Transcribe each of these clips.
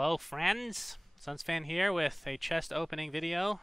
Hello, friends. Sunsfan here with a chest opening video.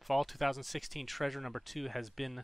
Fall 2016 treasure number two has been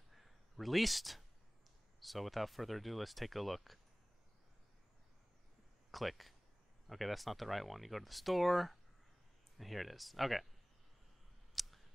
released. So without further ado, let's take a look. Click. Okay, that's not the right one. You go to the store, and here it is. Okay.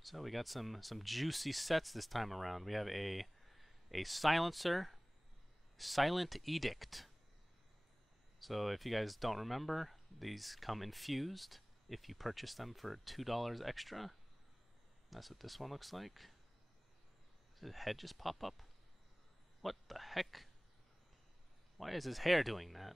So we got some some juicy sets this time around. We have a a silencer, silent edict. So if you guys don't remember, these come infused if you purchase them for $2 extra. That's what this one looks like. Does his head just pop up? What the heck? Why is his hair doing that?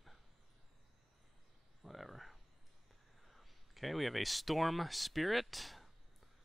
Whatever. Okay, we have a Storm Spirit,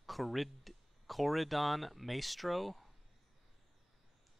Corrid Corridon Maestro.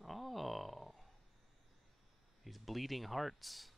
Oh. These bleeding hearts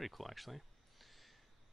pretty cool, actually.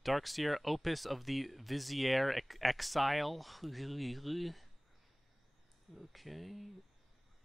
Darkseer, Opus of the Vizier ex Exile. okay.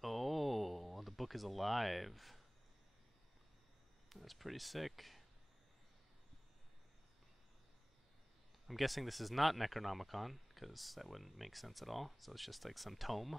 Oh, the book is alive. That's pretty sick. I'm guessing this is not Necronomicon, because that wouldn't make sense at all. So it's just like some tome.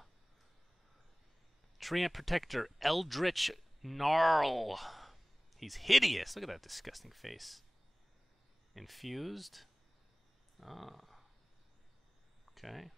Treant Protector, Eldritch Gnarl. He's hideous. Look at that disgusting face. Infused. Ah. Okay.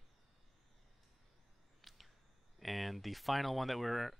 And the final one that we're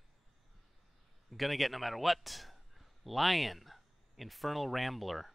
gonna get no matter what. Lion. Infernal Rambler.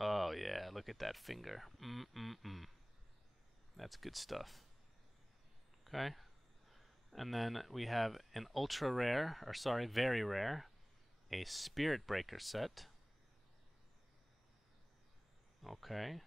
Oh yeah, look at that finger. Mm-mm-mm. That's good stuff. Okay. And then we have an ultra rare, or sorry, very rare, a Spirit Breaker set. Okay.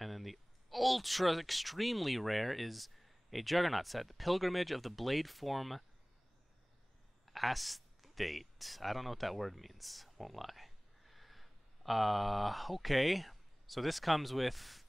And then the ultra extremely rare is a Juggernaut set, the Pilgrimage of the Blade Form Aesthete. I don't know what that word means, won't lie. Uh, okay. So this comes with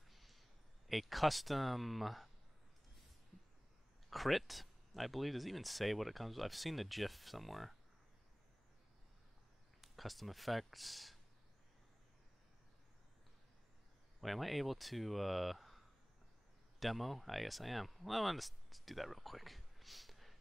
a custom crit I believe. Does it even say what it comes with? I've seen the GIF somewhere. Custom effects. Wait, am I able to uh, demo? I guess I am. Well, I want to do that real quick.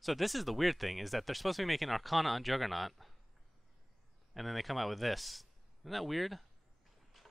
So this is the weird thing, is that they're supposed to be making Arcana on Juggernaut, and then they come out with this. Isn't that weird?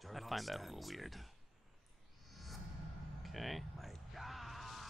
Juggernaut I find that a little weird. Okay.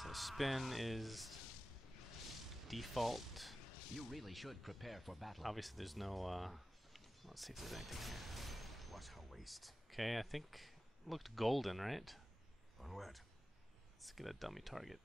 So spin is default. You really should prepare for battle. Obviously, there's no. Uh, let's see if there's anything here. What a waste. Okay, I think looked golden, right? Onward. Let's get a dummy target.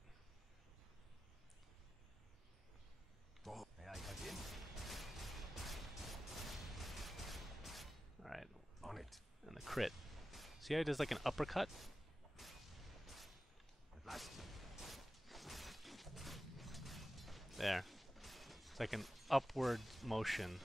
Oh, may I cut in? All right. On it. And the crit. See how he does like an uppercut? There. It's like an upward motion.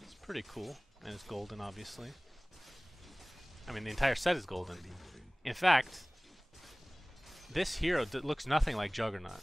It's pretty cool. And it's golden, obviously. I mean, the entire set is golden. In fact, this hero looks nothing like Juggernaut.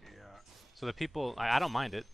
Yeah. So the people, I, I don't mind it,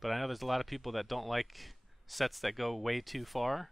but I know there's a lot of people that don't like sets that go way too far.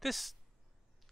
This,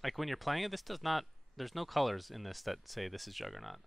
like when you're playing it, this does not, there's no colors in this that say this is Juggernaut.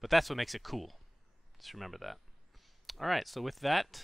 But that's what makes it cool. Just remember that. Alright, so with that,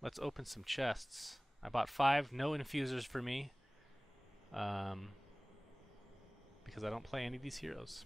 let's open some chests. I bought five, no infusers for me. Um, because I don't play any of these heroes.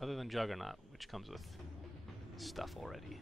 Other than Juggernaut, which comes with stuff already.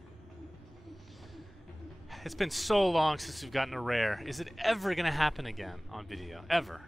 It's been so long since we've gotten a rare. Is it ever going to happen again on video? Ever?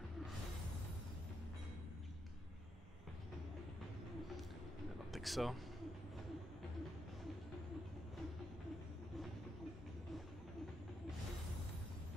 I don't think so.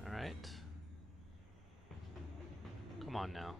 Alright. Come on now.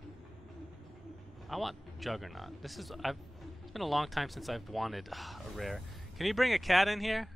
I want Juggernaut. This is I've it's been a long time since I've wanted uh, a rare. Can you bring a cat in here?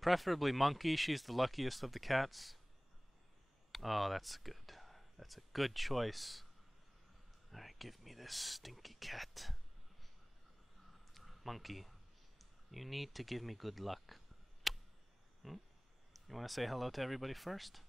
Preferably monkey, she's the luckiest of the cats. Oh, that's good. That's a good choice. Alright, give me this stinky cat. Monkey. You need to give me good luck. You want to say hello to everybody first?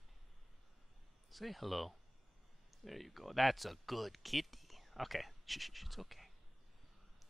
Say hello. There you go. That's a good kitty. Okay. Shh, shh, shh, it's okay.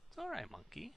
It's alright, monkey.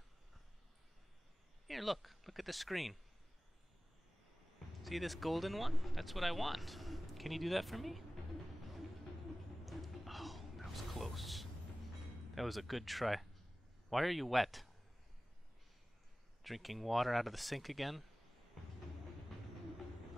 Here, look. Look at the screen. See this golden one? That's what I want. Can you do that for me? Oh, that was close. That was a good try. Why are you wet? Drinking water out of the sink again?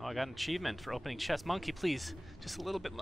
Oh, I got an achievement for opening chest. Monkey, please. Just a little bit.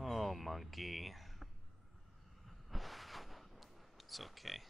Oh, monkey. It's okay.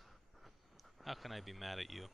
How can I be mad at you?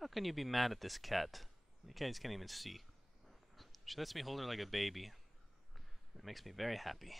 How can you be mad at this cat? You guys can't even see. She lets me hold her like a baby. It makes me very happy.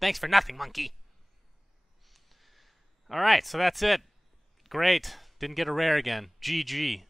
Thanks for nothing, monkey! Alright, so that's it. Great. Didn't get a rare again. GG.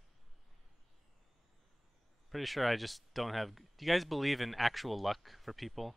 Pretty sure I just don't have... Do you guys believe in actual luck for people?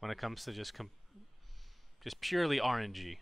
When it comes to just com just purely RNG?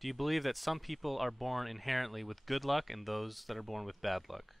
Do you believe that some people are born inherently with good luck and those that are born with bad luck?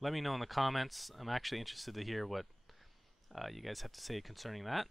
Let me know in the comments. I'm actually interested to hear what uh, you guys have to say concerning that.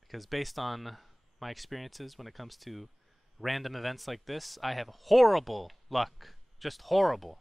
Because based on my experiences when it comes to random events like this, I have horrible luck. Just horrible.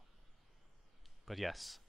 But yes.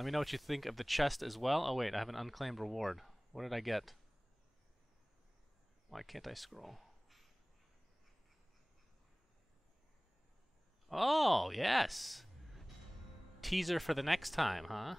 Let me know what you think of the chest as well. Oh wait, I have an unclaimed reward. What did I get? Why can't I scroll? Oh, yes. Teaser for the next time, huh?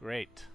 Great.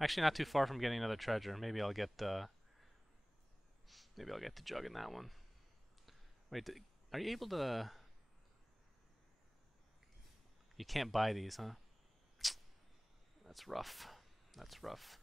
Actually, not too far from getting another treasure. Maybe I'll get uh, maybe I'll get the jug in that one. Wait, are you able to? You can't buy these, huh? That's rough. That's rough.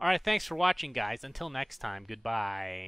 All right, thanks for watching, guys. Until next time, goodbye.